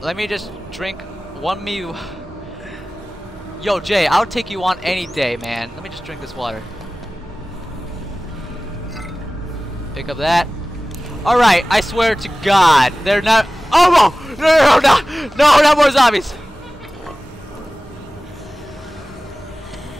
let me just drink one me. Yo, Jay, I'll take you on any day, man. Let me just drink this water. Pick up that. All right, I swear to God, they're not. Oh no! No! No! No! No! Not more zombies.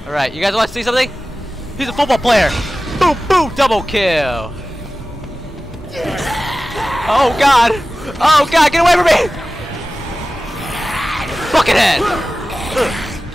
All right, you guys want to see something? He's a football player. Boom! Boom! Double kill. Oh God! Oh God! Get away from me! Buckethead! Ugh,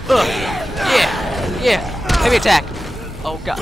ugh. Yeah, yeah. Heavy attack. Oh God.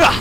Uh,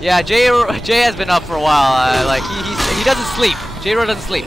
yeah, Jay Jay has been up for a while. Uh, like he he doesn't sleep. J Ro doesn't sleep.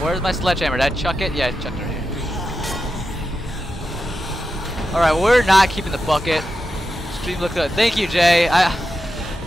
Where's my sledgehammer? Did I chuck it? Yeah, I chucked it right here. Alright, we're not keeping the bucket. Stream looks good. Thank you, Jay. I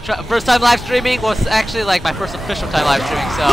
try, First time live streaming was actually like my first official time live streaming, so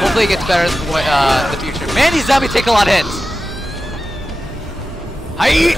hopefully it gets better uh, in the future. Man, these zombies take a lot of hits. Hi!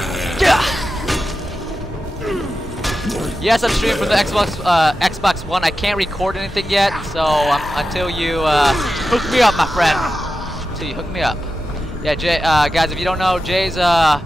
Yes, I'm streaming from the Xbox uh, Xbox One. I can't record anything yet, so um, until you uh, hook me up, my friend. Until you hook me up. Yeah, Jay, uh, guys, if you don't know, Jay's uh,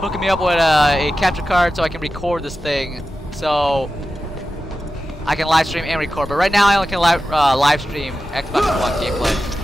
hooking me up with uh, a capture card so I can record this thing. So I can live stream and record. But right now I only can live, uh, live stream Xbox One gameplay.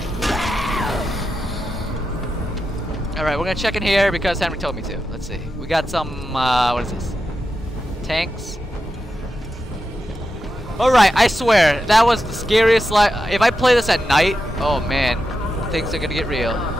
Alright, we're gonna check in here because Henry told me to. Let's see. We got some, uh, what is this? Tanks. Alright, I swear, that was the scariest If I play this at night, oh man, things are gonna get real.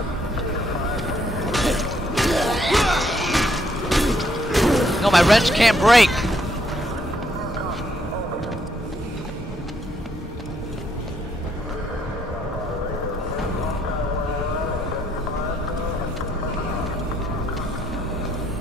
No, my wrench can't break.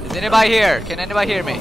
Is anybody here? Can anybody hear me?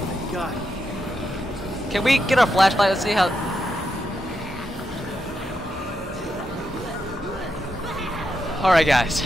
Can we get our flashlight? Let's see how. Alright, guys.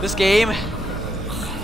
This game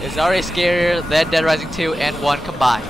is already scarier than Dead Rising 2 and 1 combined.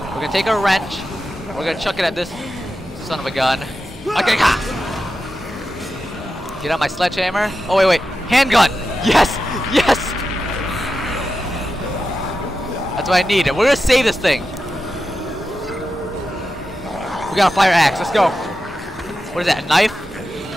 We're gonna take our wrench. We're gonna chuck it at this son of a gun. Okay, ha! Get out my sledgehammer. Oh, wait, wait. Handgun! Yes! Yes! That's what I need. We're gonna save this thing. We got a fire axe. Let's go. What is that? A knife?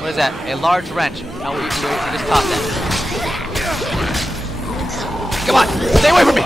What is that? A large wrench. No, we, we, we just toss that. Come on! Stay away from me!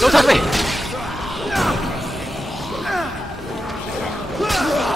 Don't touch me!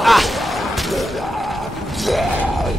Ah!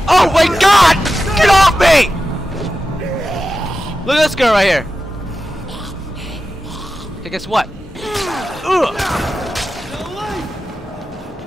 Oh my god! Get off me! Look at this girl right here. Okay, guess what? Ugh!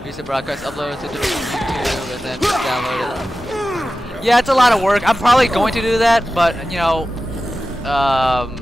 Recent broadcast uploaded to YouTube and then download it. Yeah, it's a lot of work. I'm probably going to do that, but you know, um,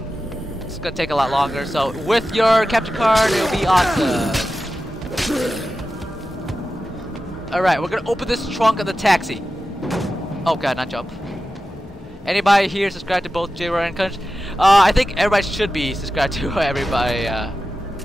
it's gonna take a lot longer. So with your capture card, it'll be awesome. All right, we're gonna open this trunk of the taxi. Oh god, not jump. Anybody here subscribed to both J and Crunch? Uh, I think everybody should be subscribed to everybody, uh,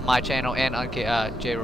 my channel and on uh, J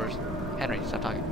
Henry, stop talking.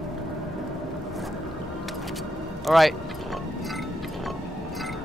All right.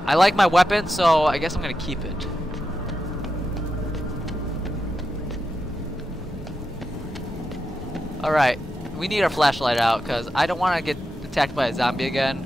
I like my weapon, so I guess I'm gonna keep it. All right, we need our flashlight out because I don't want to get attacked by a zombie again.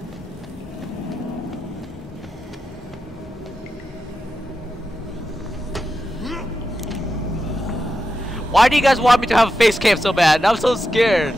Why do you guys want me to have a face cam so bad? I'm so scared.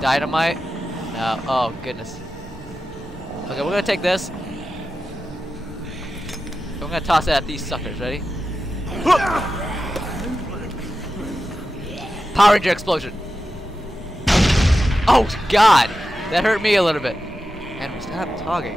Dynamite? No. Oh, goodness. Okay, we're gonna take this. I'm gonna toss it at these suckers. Ready? Power Ranger explosion. Oh God, that hurt me a little bit. And we stop talking.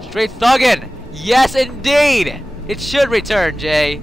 Straight thuggin'. Yes, indeed. It should return, Jay.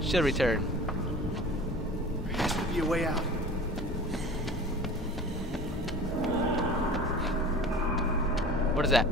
Should return. There has to be a way out. What is that?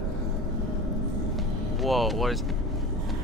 Whoa, what is...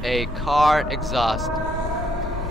A car exhaust.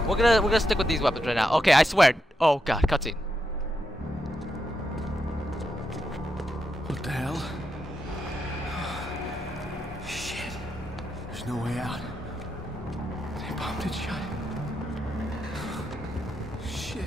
We're gonna we're gonna stick with these weapons right now. Okay, I swear. Oh god, cutscene. What the hell? Shit. There's no way out. They bombed it shut. Shit.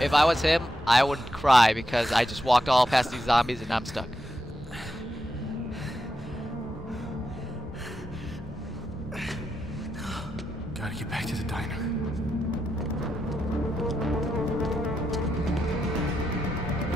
If I was him, I would cry because I just walked all past these zombies and I'm stuck.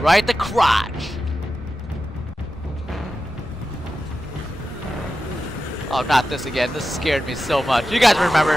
Right the crotch. Oh, not this again. This scared me so much. You guys remember?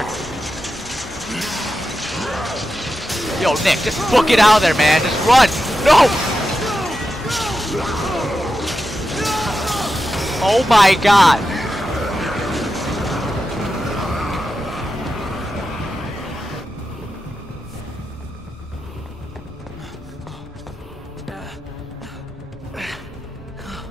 Yo, Nick, just book it out of there, man. Just run. No! Oh my god.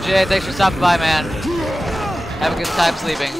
Jay. Thanks for stopping by, man. Have a good time sleeping.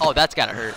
Oh, that's gotta hurt.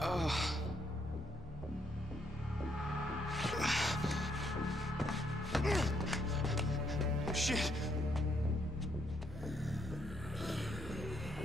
Shit.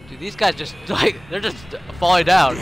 Dude, these guys just like they're just falling down.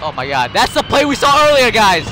Oh my god, that's the play we saw earlier, guys!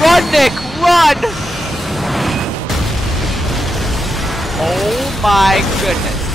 Run, Nick, run! Oh my goodness.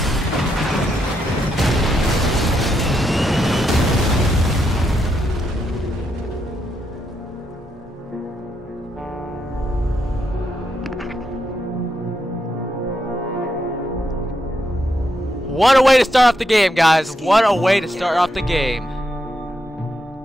What a way to start off the game, guys. What a way to start off the game.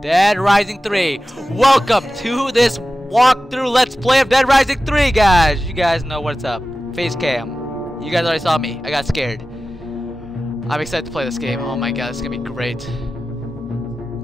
Dead Rising 3. Welcome to this walkthrough Let's Play of Dead Rising 3, guys. You guys know what's up. Face cam. You guys already saw me. I got scared. I'm excited to play this game. Oh my god, it's gonna be great.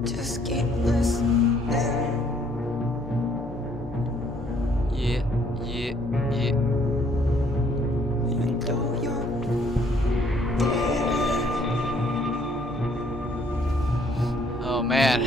Just listening. Yeah, yeah, yeah. Even though you're Oh man.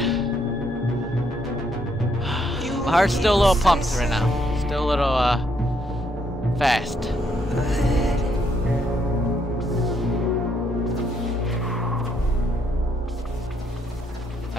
My heart's still a little pumped right now. Still a little, uh, fast.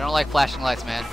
Don't like flashing lights, man.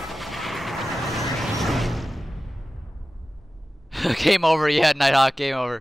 game over, yeah, Nighthawk, game over.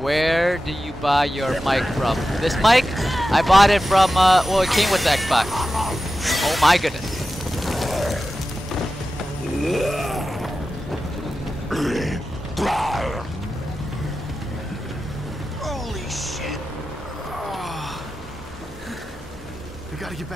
Where do you buy your mic from? This mic? I bought it from, uh, well, it came with the Xbox. Oh my goodness.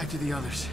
Back to the others.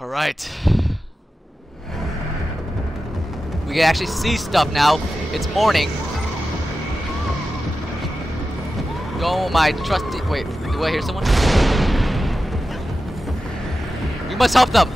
All right. We can actually see stuff now. It's morning. Go, my trusty. Wait, do I hear someone? We must help them.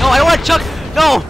No, I don't want to chuck. No.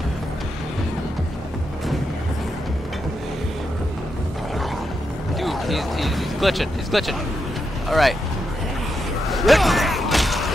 Dude, he's, he's, he's glitching. He's glitching. All right.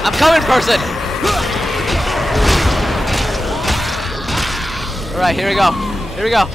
I'm coming, person. All right, here we go. Here we go.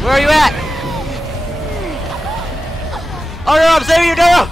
Where are you at? Oh no, I'm saving you, no!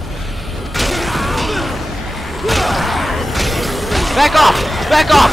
Back off! Back off!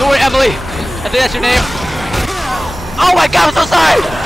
Don't worry, Emily. I think that's your name. Oh my god, I'm so sorry!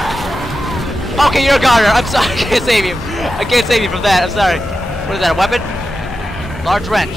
Okay, you're a goner. I'm sorry. I can't save you. I can't save you from that. I'm sorry. What is that, a weapon? Large wrench.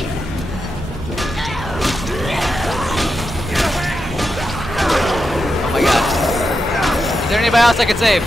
Oh my god. Is there anybody else I can save?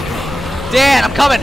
Dan, I'm coming!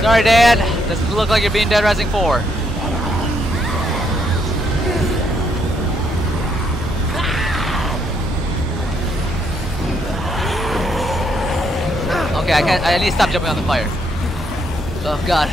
Sorry, Dad. Doesn't look like you're being Dead Rising 4. Okay, I can't. I need to stop jumping on the fire. Oh God.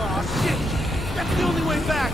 Oh, shit! That's the only way back!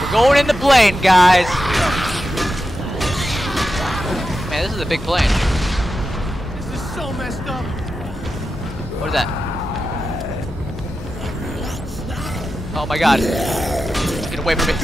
We're going in the plane, guys. Man, this is a big plane. That? Oh my god. Get away from me.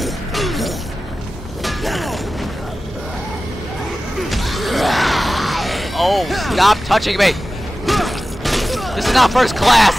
Oh, stop touching me. This is not first class.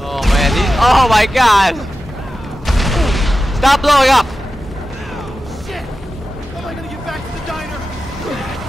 Oh man, these, oh my god. Stop blowing up.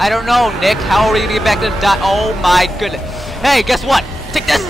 I don't know, Nick. How are we gonna get back to the dot? Oh my goodness. Hey, guess what? Take this.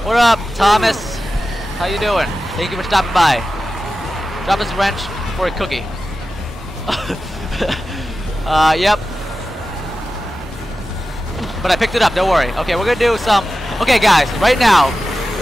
What up, Thomas? How you doing? Thank you for stopping by. Drop us a wrench for a cookie. uh, yep. But I picked it up, don't worry. Okay, we're gonna do some... Okay, guys, right now,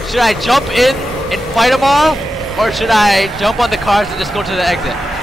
should I jump in and fight them all? Or should I jump on the cars and just go to the exit?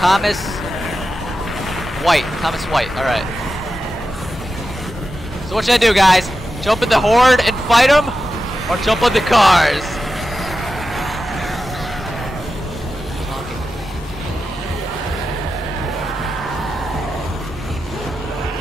Thomas White. Thomas White. All right. So what should I do, guys? Jump in the horde and fight them, or jump on the cars?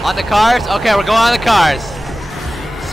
On the cars? Okay, we're going on the cars.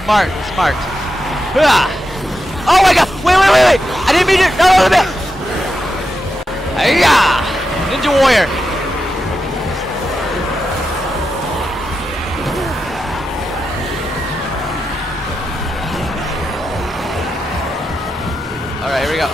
Smart, smart. Oh my god! Wait, wait, wait, wait! I didn't mean to. No, no, no, no! Hiya! Ninja Warrior. All right, here we go.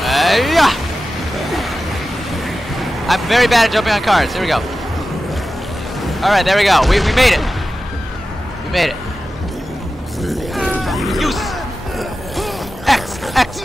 I'm very bad at jumping on cars. Here we go. All right, there we go. We, we made it. We made it. Use X X.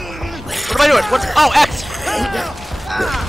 What am I doing? What's oh X?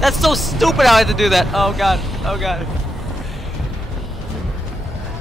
That's so stupid. I had to do that. Oh god. Oh god.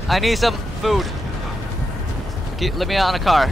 I need some food. Get, let me out on a car.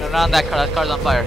No, not on that car. That car's on fire.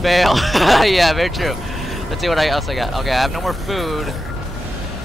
Fail. yeah, very true. Let's see what else I got. Okay, I have no more food.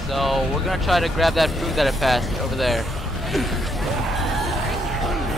So we're gonna try to grab that food that I passed over there.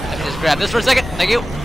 Let me just grab this for a second. Thank you.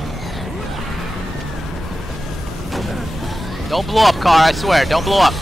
Don't blow up, car. I swear. Don't blow up.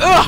Ugh!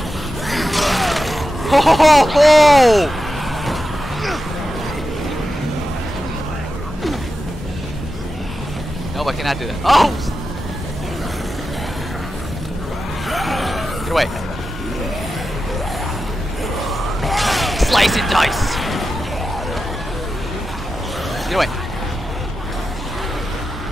Ho ho ho ho! Nope, I cannot do that. Oh! Get away. Slice and dice. Get away.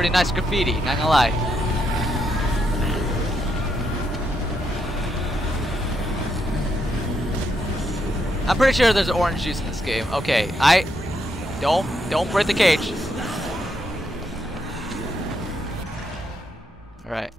Pretty nice graffiti, not gonna lie. I'm pretty sure there's orange juice in this game. Okay, I don't don't break the cage. All right.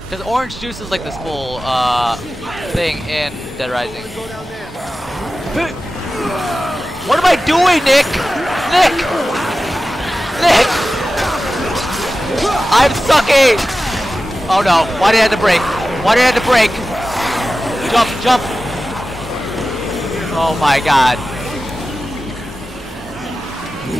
Because orange juice is like this whole uh, thing in Dead Rising. What am I doing? Nick! Nick! I'm! Oh no, why did I have to break? Why did I have to break? Jump, jump! Oh my god.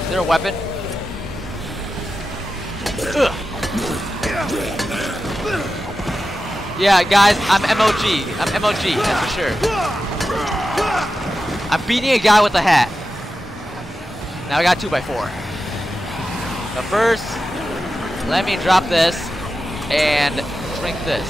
Is there a weapon? Ugh. Yeah, guys, I'm MOG. I'm MOG, that's for sure. I'm beating a guy with a hat. Now I got 2 by 4 But first, let me drop this and drink this.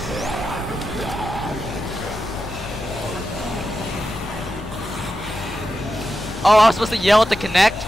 Oh, I was supposed to yell at the Kinect?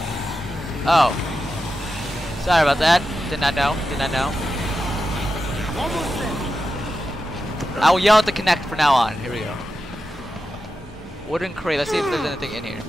Oh. Sorry about that. Did not know. Did not know. I will yell at the Kinect from now on. Here we go. Wooden crate. Let's see if there's anything in here.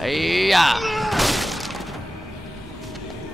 Yeah.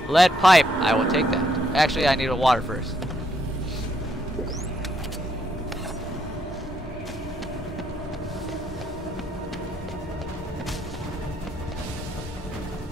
Lead pipe. I will take that. Actually, I need a water first.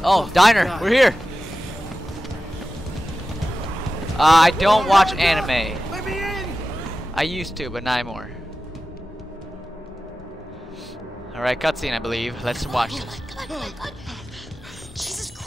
Oh, diner. God. We're here. Uh, I don't watch anime. Let me in! I used to, but not anymore. Alright, cutscene, I believe. Let's watch this.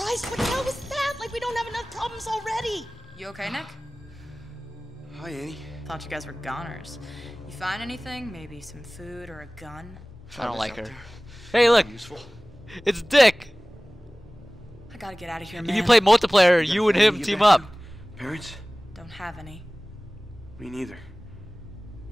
Christ, what the hell was that? Like we don't have enough problems already. You okay, Nick? Hi, Annie. Thought you guys were goners. You find anything? Maybe some food or a gun? I don't like her. there. Hey, look! Useful. It's Dick! I gotta get out of here, man. If you play multiplayer, got you and him team up. Parents? Don't have any. Me neither.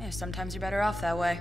Yeah, sometimes you're better off that way.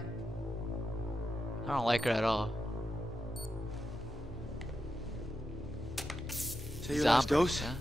I don't like her at all. Say your last Zombies, dose? huh?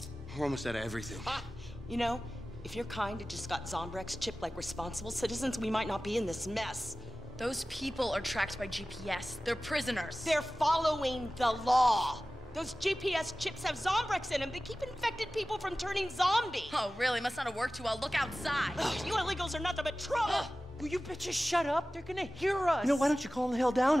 We're almost out of everything. Ah, you know, if your kind had just got Zombrex chipped like responsible citizens, we might not be in this mess. Those people are tracked by GPS. They're prisoners. They're following the law. Those GPS chips have Zombrex in them. They keep infected people from turning zombie. Oh, really? Must not have worked too well. Look outside. Ugh, you illegals are nothing but trouble. Will you bitches shut up? They're gonna hear us. You know, why don't you calm the hell down,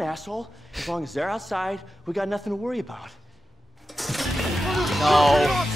asshole? As long as they're outside, we got nothing to worry about. No.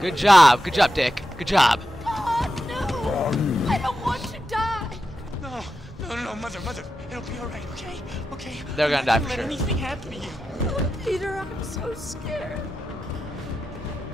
Good job. Good job, Dick. Good job. Oh, no! I don't want to die. No, no, no, mother, mother. It'll be all right, okay? Okay. They're gonna die Don't for let sure. anything happen to you. Oh, Peter, I'm so scared.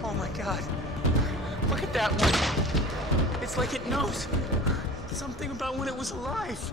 Oh my God. Look at that one. It's like it knows something about when it was alive.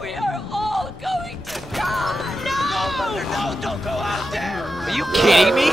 We are all going to die. No, mother, no! Don't go out there. Are you kidding me?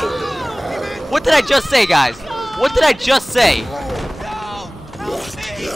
What did I just say, guys? What did I just say? No! Help me!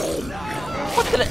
What did I?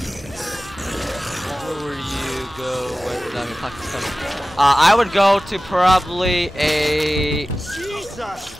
Where would you go when zombie apocalypse comes? Uh, I would go to probably a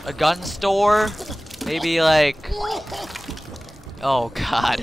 a gun store, maybe like. Oh God.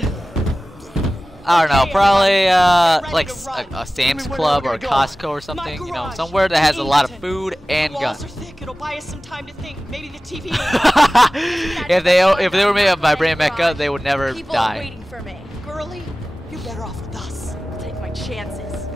I don't know, probably uh, like a Sam's Club or a Costco or something, you know, somewhere that has a lot of food and guns. are thick. It'll buy us some time to think. Maybe the TV. if they if they were made up by Brand Mecca, they would never People are die. waiting for me. Girlie, you're better off with us. I'll take my chances.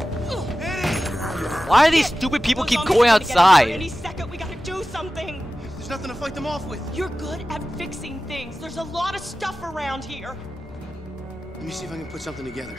Why do these stupid people keep going are gonna get us here Any outside? second, we gotta do something. There's nothing to fight them off with. You're good at fixing things. There's a lot of stuff around here. Let me see if I can put something together.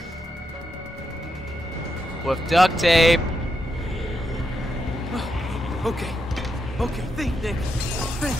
With duct tape. Oh, okay. Okay, think, Nick. Think.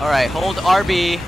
All right, hold RB.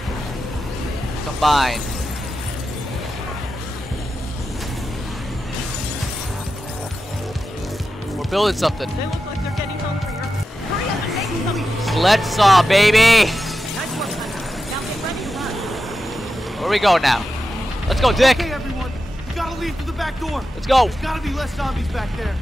Combine. We're building something. They look like they're getting hungrier. Hurry up and make some. Sledge Saw, baby. Nice work, Hunter. Now get ready to run. Where we go now? Let's go, Dick. Okay, everyone. We gotta leave through the back door. Let's go. There's gotta be less zombies back there.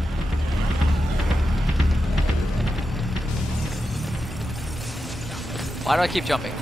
Why do I keep jumping?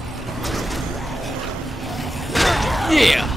Yeah.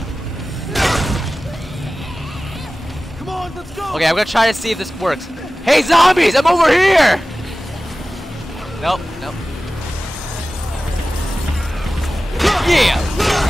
Come on, let's go. Okay, I'm gonna try to see if this works. Hey, zombies! I'm over here. Nope. Nope.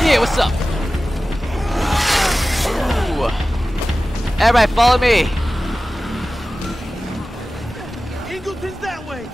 Yeah. What's up? Ooh. Everybody, follow me. Ingleton's that way.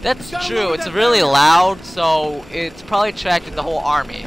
That's true. It's really loud, so it's probably attracted the whole army.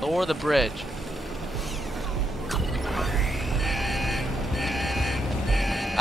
Lower the bridge.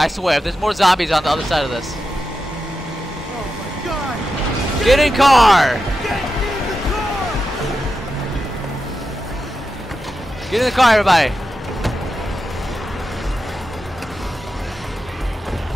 I swear, if there's more zombies on the other side of this. God. Get in car! Get in the car. Get in the car, everybody!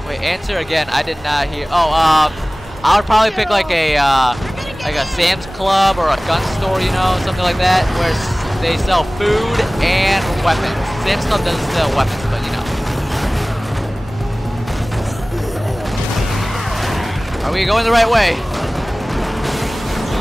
Wait, answer again. I did not hear. Oh, um, I would probably pick like a, uh, like a Sam's Club or a gun store, you know, something like that, where they sell food and weapons. Sam's Club doesn't sell weapons, Are we going the right way?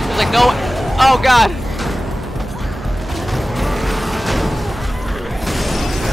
There's like no. Oh god.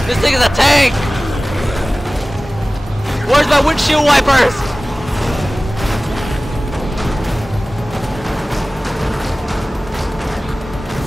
This thing is a tank. Where's my windshield wipers?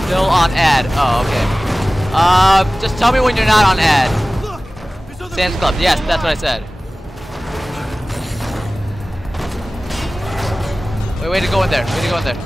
Still on ad. Oh, okay. Uh, just tell me when you're not on ad. Look! There's other Sam's Club. Yes, that's what I said. Wait, way to go in there. Way to go in there.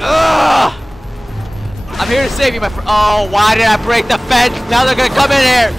Ugh! I'm here to save you, my friend. Oh, why did I break the fence? Now they're gonna come in here.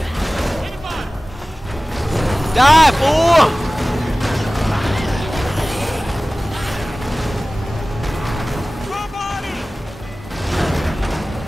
Die, fool!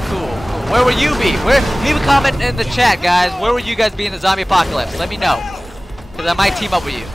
Cool. Where will you be? Where? Leave a comment in the chat, guys. Where will you guys be in the zombie apocalypse? Let me know, cause I might team up with you.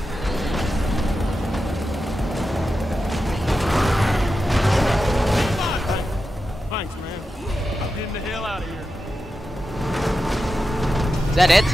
That it?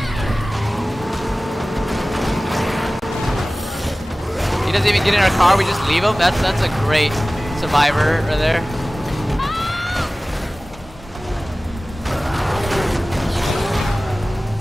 He doesn't even get in our car. We just leave him. That's that's a great survivor right there.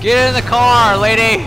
Get in the car, lady.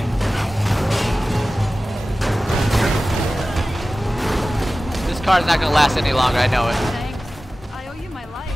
This car's not gonna last any longer. I know it. Thanks. I owe you my life.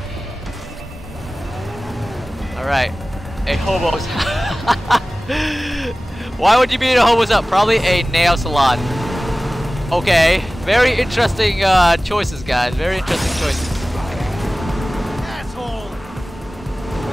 All right, a hobo's. Why would you be in a hobo's up? Probably a nail salon. Okay, very interesting uh, choices, guys. Very interesting choices. Asshole!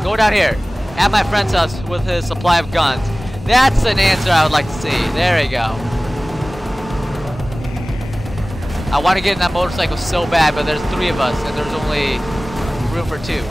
Go down here. At my friend's house with his supply of guns. That's an answer I would like to see. There we go. I want to get in that motorcycle so bad, but there's three of us, and there's only room for two.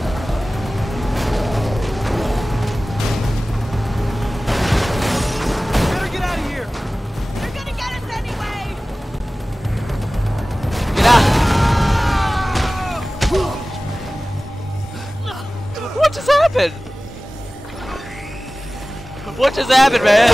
What just happened, man?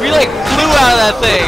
We like flew out of that thing.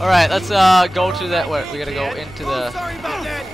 All right, let's uh go to that. Where we gotta go into the Sorry about that!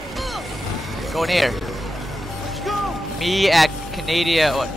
go in here. Let's go! Me at Canada. What?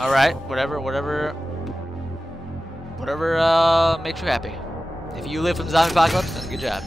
All right, whatever, whatever, whatever uh makes you happy. If you live from the zombie apocalypse, then good job.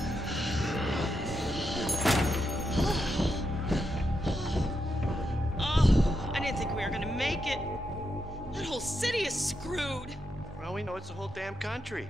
Gonna make it. That whole city is screwed. Well, we know it's the whole damn country.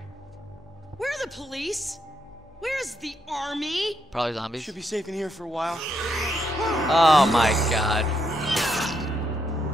Where are the police? Where's the army? Probably zombies. Should be safe in here for a while. Oh my god.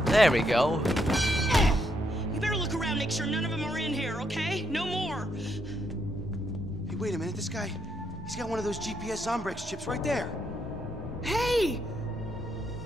There we go. You better look around, make sure none of them are in here, okay? No more. Hey, wait a minute. This guy, he's got one of those GPS Zombrex chips right there. Hey!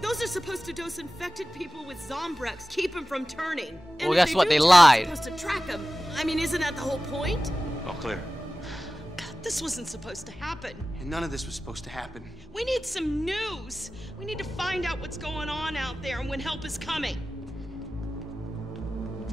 Those are supposed to dose infected people with Zombrex, keep them from turning. And Well, guess they what? do They turn, lied. It's supposed to track them. I mean, isn't that the whole point? All clear. God, this wasn't supposed to happen. And none of this was supposed to happen. We need some news. We need to find out what's going on out there and when help is coming.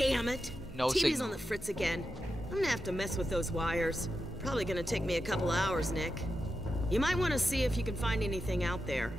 Damn it. No TV's signal. on the fritz again. I'm gonna have to mess with those wires. Probably gonna take me a couple hours, Nick. You might want to see if you can find anything out there.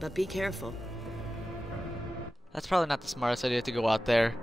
But be careful. That's probably not the smartest idea to go out there.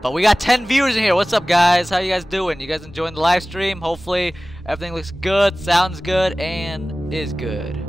But we got 10 viewers in here. What's up, guys? How you guys doing? You guys enjoying the live stream? Hopefully everything looks good, sounds good, and is good.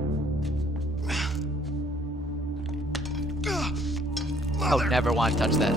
I would never want to touch that.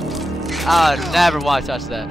I would never want to touch that.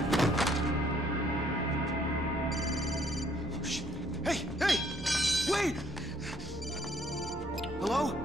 Oh, hey, hey! Wait! Hello?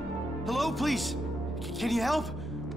Hello, please? C- can you help?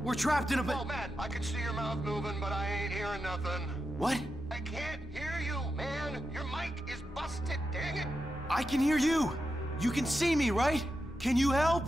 We're trapped in a. Oh, Matt, I can see your mouth moving, but I ain't hearing nothing. What? I can't hear you, man. Your mic is busted, dang it. I can hear you. You can see me, right? Can you help?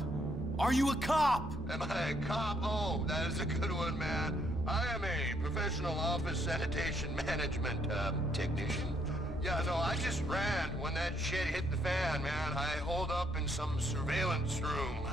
Are you a cop? Am I a cop? Oh, that is a good one, man. I am a professional office sanitation management uh, technician. Yeah, no, I just ran when that shit hit the fan, man. I hold up in some surveillance room.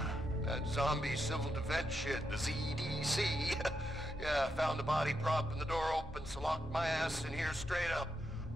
That zombie civil defense shit, the ZDC. yeah, found a body prop and the door open, so locked my ass in here straight up.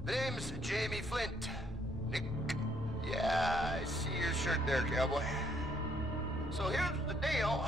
The name's Jamie Flint. Nick. Yeah, I see your shirt there, cowboy. So here's the deal.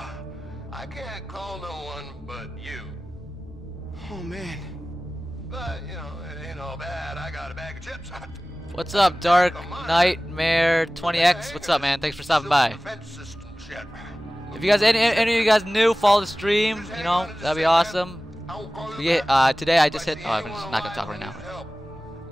I can't call no one but you. Oh, man. But, you know, it ain't all bad. I got a bag of chips. What's up, Dark Nightmare 20X? What's up, man? Thanks for stopping by. Defense system shit. If you guys, any, any of you guys new, follow the stream. You know, that'd be awesome. I'll call you We get, back. uh, today I just hit. Oh, I'm just not gonna talk right now.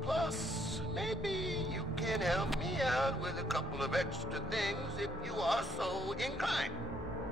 Plus, maybe you can help me out with a couple of extra things if you are so inclined.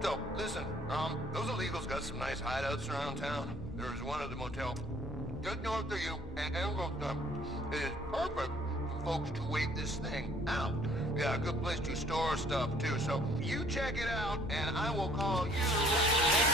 So, listen, um, those illegals got some nice hideouts around town. There's one at the motel just north of you, and Ingleton is perfect for folks to wait this thing out. Yeah, a good place to store stuff, too. So, you check it out, and I will call you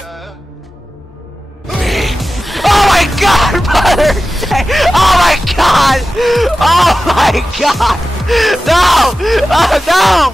later. Oh my god! Oh my god! Oh my god! No! Oh no!